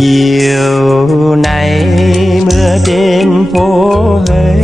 chiều nay mưa trên phố huế,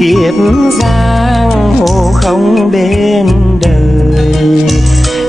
kiếp giang hồ không bên đời.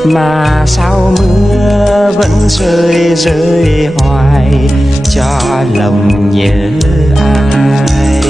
Mà sao mưa vẫn rơi rơi hoài, cho lòng nhớ ai?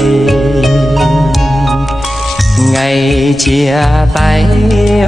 Ngày chia tay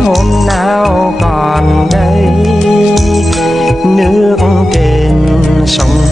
hôm nào còn đây, nước trên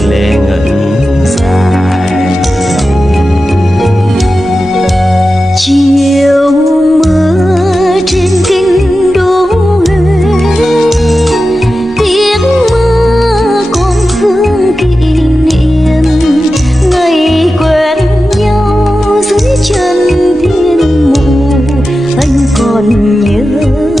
còn nhớ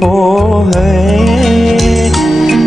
phố Huế.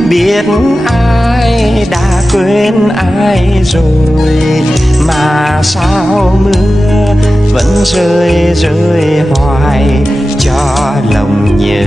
Biết ai đã quên ai rồi, mà sao mưa vẫn rơi rơi hoài cho lòng nhớ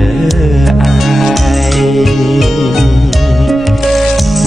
ai.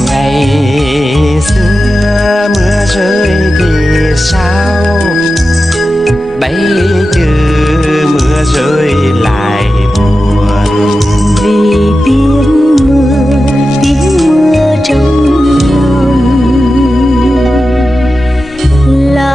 Ngày xưa mưa rơi thì sao? Bây giờ mưa rơi lại